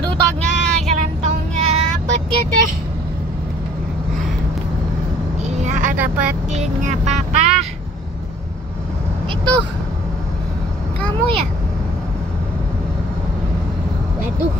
Aduh tongnya, jalan tongnya petir deh. Iya ada petirnya papa. Itu kamu ya? Waduh,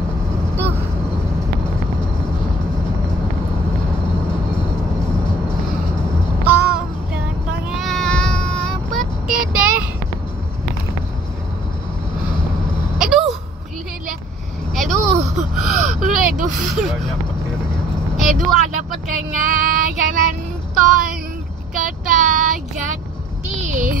banyak petirnya aduh ada petirnya jalan tol kata Jati.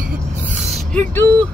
Aduh,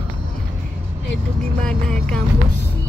aduh gimana kamu sih.